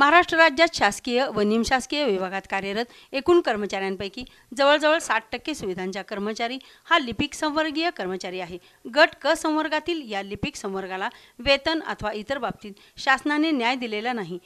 महाराष्ट्र राज्यात शासकीय व निमशासकीय विभागात कार्यरत एकूण कर्मचाऱ्यांपैकी जवळजवळ साठ टक्के सुविधांच्या कर्मचारी हा लिपिक संवर्गीय कर्मचारी आहे. गट क संवर्गातील या लिपिक संवर्गाला वेतन अथवा इतर बाबतीत शासनाने न्याय दिलेला नाही.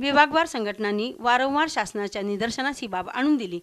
विभागवार संघटनांनी वारंवार शासनाच्या निदर्शनास ही बाब आणून दिली.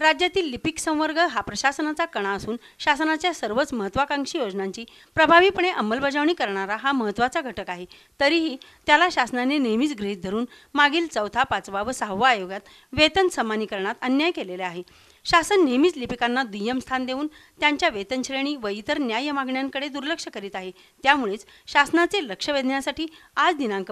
राज्यातील लिपिक संवर्ग हा प्रशासनाचा कणा असून शासनाच्या सर्वच महत्त्वाकांक्षी योजनांची प्रभावीपणे अंमलबजावणी करणारा हा महत्त्वाचा घटक आहे. तरीही त्याला शासनाने नेहमीच गृहीत धरून मागील चौथा पाचवा व सहावा आयोगात वेतन समानीकरणात अन्याय केलेला आहे. शासन नेहमीच लिपिकांना दुय्यम स्थान देऊन त्यांच्या वेतनश्रेणी व इतर न्याय मागण्यांकडे दुर्लक्ष करीत आहे. त्यामुळेच शासनाचे लक्ष वेधण्यासाठी आज दिनांक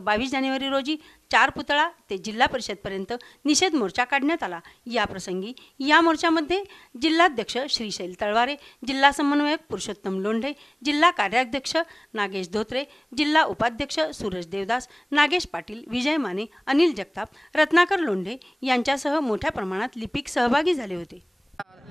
बावीस जानेवारी रोजी चार पुतळा ते जिल्हा परिषदपर्यंत निषेध मोर्चा काढण्यात आला. या प्रसंगी या मोर्चामध्ये जिल्हाध्यक्ष श्रीशैल तळवारे जिल्हा समन्वयक पुरुषोत्तम लोंढे जिल्हा कार्याध्यक्ष नागेश धोत्रे जिल्हा उपाध्यक्ष सूरज देवदास नागेश पाटील विजय माने अनिल जगताप रत्नाकर लोंढे यांच्यासह मोठ्या प्रमाणात लिपिक सहभागी झाले होते.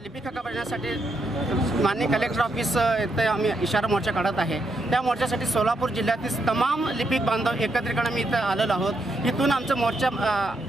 लिपिक हक्क बजावण्यासाठी माननीय कलेक्टर ऑफिस येथे इथे आम्ही इशारा मोर्चा काढत आहे. त्या मोर्चासाठी सोलापूर जिल्ह्यातील तमाम लिपिक बांधव एकत्रितपणे आम्ही इथं आलेलो आहोत. इथून आमचा मोर्चा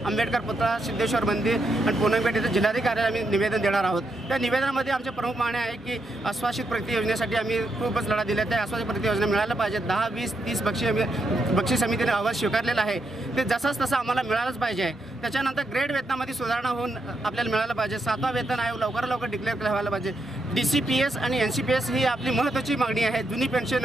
आंबेडकर पुतळा सिद्धेश्वर मंदिर आणि पूनमपेठ इथं जिल्हाधिकारी आम्ही निवेदन देणार आहोत. त्या निवेदनामध्ये आमचे प्रमुख मागण्या आहे की आश्वासित प्रगती योजनेसाठी आम्ही खूपच लढा दिला त्या आश्वासित प्रगती योजना मिळायला पाहिजे दहा वीस तीस बक्षी बक्षी बक्षीस समितीने अहवाल स्वीकारलेला आहे. ते जसाच तसं आम्हाला मिळालंच पाहिजे. त्याच्यानंतर ग्रेड वेतनामध्ये सुधारणा होऊन आपल्याला मिळायला पाहिजे. सातवा वेतन आयोग लवकरात लवकर डिक्लेअर व्हायला पाहिजे. डी सी पी एस आणि एन सी पी एस ही आपली महत्त्वाची मागणी आहे. जुनी पेन्शन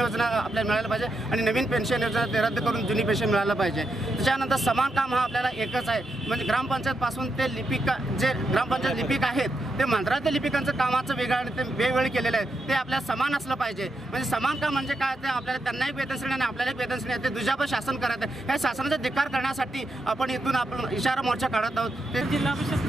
योजना आपल्याला मिळायला पाहिजे आणि नवीन पेन्शन योजना ते रद्द करून जुनी पेन्शन मिळायला पाहिजे. त्याच्यानंतर समान काम हा आपल्याला एकच आहे. म्हणजे ग्रामपंचायतपासून ते लिपिका जे ग्रामपंचायत लिपिक आहेत ते मंत्रालय लिपिकांचं कामाचं वेगळं ते वेगवेगळे केलेलं आहे ते आपल्याला समान असलं पाहिजे. म्हणजे समान काम म्हणजे काय? ते आपल्याला त्यांनाही वेतन श्रेणी आणि आपल्यालाही वेतन श्रेणी आहे ते दुजापर शासन करत आहे. ह्या शासनाचा धिकार करण्यासाठी आपण इथून आपण इशारा मोर्चा काढत आहोत. ते जिल्हा परिषद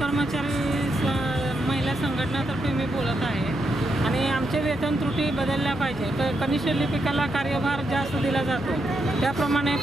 कर्मचारी महिला संघटनातर्फे मी बोलत आहे. आणि आमचे वेतन त्रुटी बदलल्या पाहिजे. तर कनिष्ठ लिपिकाला कार्यभार जास्त दिला जातो. त्याप्रमाणे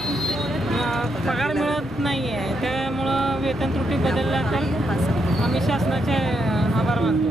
पगार मिळत नाही आहे त्यामुळं वेतन त्रुटी बदलल्या तर आम्ही शासनाचे आभार मानतो.